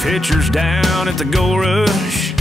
pictures down at the Gold Rush.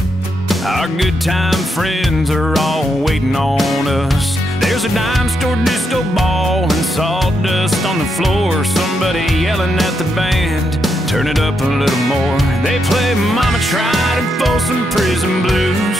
Our good time friends are all waiting on us. There's a dime store disco ball and sawdust on the floor. Somebody yelling at the band, turn it up a little more. They play Mama Tried and Folsom Prison Blues.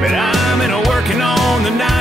But I'm in a working on the night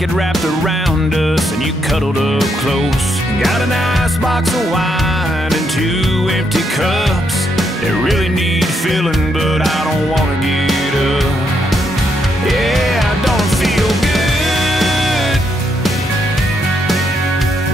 blanket wrapped around us, and you cuddled up close. Got a nice box of wine and two empty cups. They really need filling, but I don't wanna get up. Yeah, I don't feel good?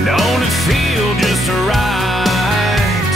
Don't it feel just right?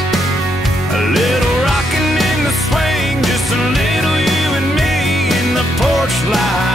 A little rocking in the swing, just a little you and me in the porch light.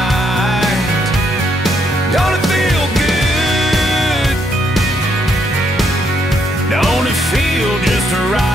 Just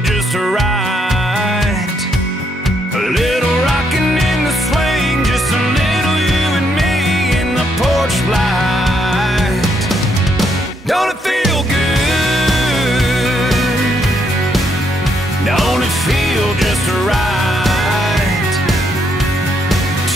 feel just right. A little rocking in the swing, just a little you and me in the porch light. Don't it feel good? Don't it feel just right?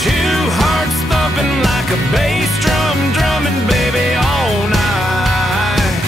Two hearts thumping like a bass drum, drumming, baby, all night.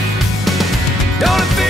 Don't it feel